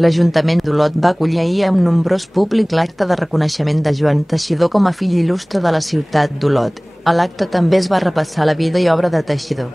L'Ajuntament d'Olot va acollir ahir amb nombrós públic l'acte de reconeixement de Joan Teixidor com a fill il·lustre de la ciutat d'Olot. A l'acte també es va repassar la vida i obra de Teixidor.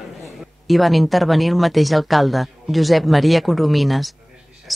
Hi van intervenir el mateix alcalde, Josep Maria Coromines,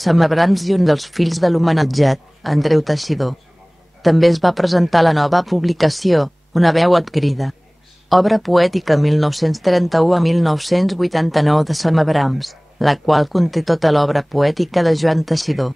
Samabrans i un dels fills de l'homenatjat, Andreu Teixidor. També es va presentar la nova publicació, Una veu crida. Obra poètica 1931 a 1989 de Samabrams, la qual conté tota l'obra poètica de Joan Teixidor.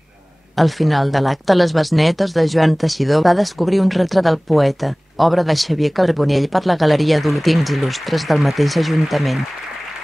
Al final de l'acte Les besnetes de Joan Teixidor va descobrir un retrat del poeta, obra de Xavier Carbonell per la Galeria d'Olotins Il·lustres del mateix Ajuntament.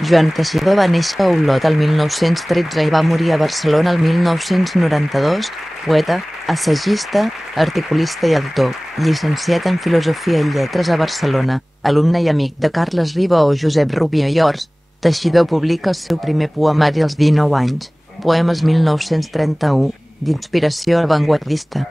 Joan Teixidor va néixer a Olot el 1913 i va morir a Barcelona el 1992, poeta, assagista, articulista i autor, llicenciat en Filosofia i Lletres a Barcelona, alumne i amic de Carles Riba o Josep Rubio i Ors, Teixidor publica el seu primer poemari als 19 anys, Poemes 1931, d'inspiració avantguardista.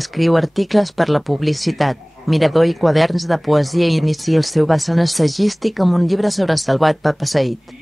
Escriu articles per la publicitat, mirador i quaderns de poesia i inicia el seu vessant assagístic amb un llibre sobre Salvat Papaseït.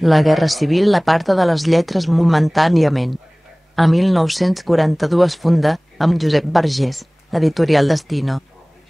La Guerra Civil l'aparta de les lletres momentàniament. A 1942 funda, amb Josep Vergés, l'editorial Destino.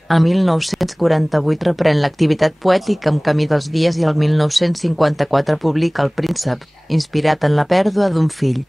A 1948 reprèn l'activitat poètica amb Camí dels Dies i el 1954 publica El Príncep, inspirat en la pèrdua d'un fill.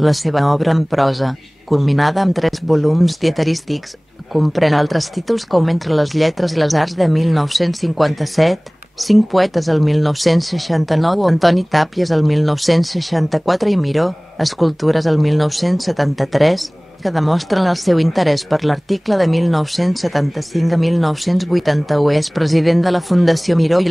La seva obra en prosa, culminada amb tres volums dieterístics, comprèn altres títols com Entre les lletres i les arts de 1957, Cinc poetes el 1969 Antoni Tàpies el 1964 i Miró, Escultures el 1973, que demostren el seu interès per l'article de 1975 a 1981 és president de la Fundació Miró i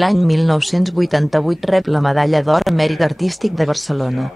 l'any 1988 rep la Medalla d'Or a Mèrit Artístic de Barcelona.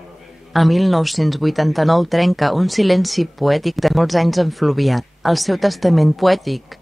A 1989 trenca un silenci poètic de molts anys en Fluvià, el seu testament poètic,